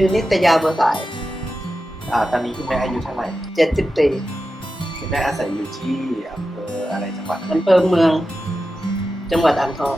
ชื่อนิตยาบัวสาย อ่า ตอนนี้คุณแม่อายุเท่าไหร่เจ็ดสิบสี่คุณแม่อาศัยอยู่ที่อำเภออะไรจังหวัดอะไรอำเภอเมือง จังหวัดอ่างทอง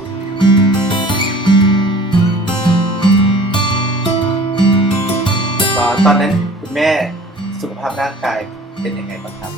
ตอนตอนนั้นคุณแม่สุขภาพร่างกายเป็นยังไงบ้างครับ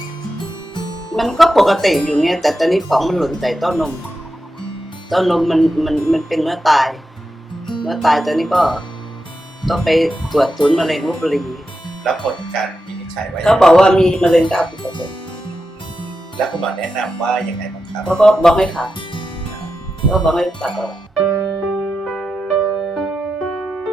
มันก็ปกติอยู่เงี้ยแต่ตอนนี้ของมันหล่นใส่เต้านมเต้านมมันมันมันเป็นเนื้อตาย เนื้อตายตอนนี้ก็ ต้องไปตรวจศูนย์มะเร็งลพบุรีแล้วผลการวินิจฉัยไว้เขาบอกว่ามีมะเร็งเก้าสิบเปอร์เซ็นต์แล้วคุณหมอแนะนำว่ายังไงบ้างครับเขาก็บอกให้ผ่าก็บอกให้ตัดออก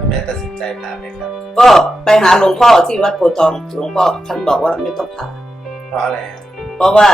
คุณแม่ตัดสินใจผ่าไหมครับ ก็ไปหาหลวงพ่อที่วัดโพธิ์ทองหลวงพ่อท่านบอกว่าไม่ต้องผ่าเพราะอะไรฮะเพราะว่า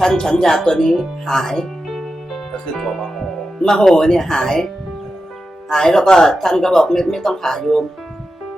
ท่านฉันยาตัวนี้หายก็คือตัวมะโหมโหเนี่ยหาย หายแล้วก็ท่านก็บอกไม่ไม่ต้องผ่าโยม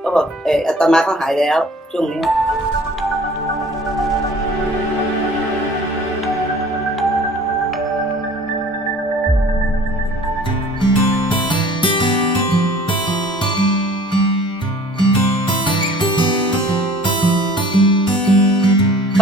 ก็บอกเอออาตมาก็หายแล้วช่วงนี้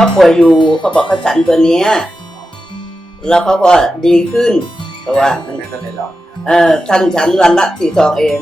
เขาป่วยอยู่เขาบอกเขาฉันตัวเนี้ยแล้วเขาก็ดีขึ้นเพราะว่าคุณแม่ก็เลยลองเออท่านฉันวันละสี่ซองเอง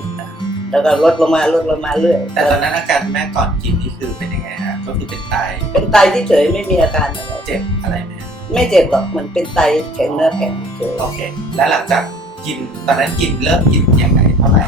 แล้วก็ลดลงมาลดลงมาเรื่อยแต่ตอนนั้นอาการแม่ก่อนกินนี่คือเป็นยังไงฮะก็คือเป็นไตเป็นไตที่เฉยไม่มีอาการอะไรเจ็บอะไรไหมฮะไม่เจ็บหรอกเหมือนเป็นไตแข็งเนื้อแข็งเฉยโอเค แล้วหลังจากกินตอนนั้นกินเริ่มกินยังไงเท่าไหร่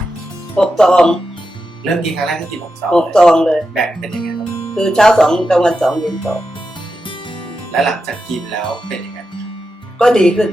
หกซองเริ่มกินครั้งแรกก็กินหกซองหกซองเลยแบ่งเป็นยังไงบ้างคือเช้าสองกลางวันสองเย็นสอง แล้วหลังจากกินแล้วเป็นยังไงก็ดีขึ้น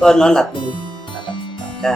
ก็นอนหลับดีระดับสบายจ้ะ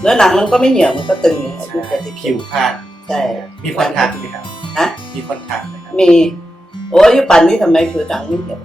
เนื้อหนังมันก็ไม่เหี่ยวมันก็ตึงอายุใช่เจ็ดสิบผิวพรรณใช่มีคนทักไหมครับฮะมีคนทักไหมครับมีโอ้ยอายุป่านนี้ทำไมผิวหนังไม่เหี่ยว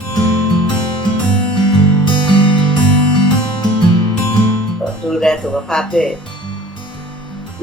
ก็ดูแลสุขภาพด้วย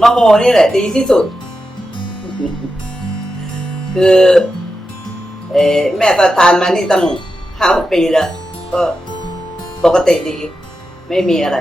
มะโมนี่แหละดีที่สุด คือ เออแม่ก็ทานมานี่ตั้งห้าหกปีแล้ว ก็ปกติดี ไม่มีอะไร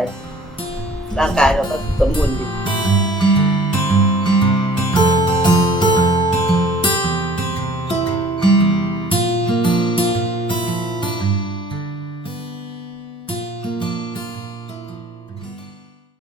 ร่างกายเราก็สมบูรณ์ดี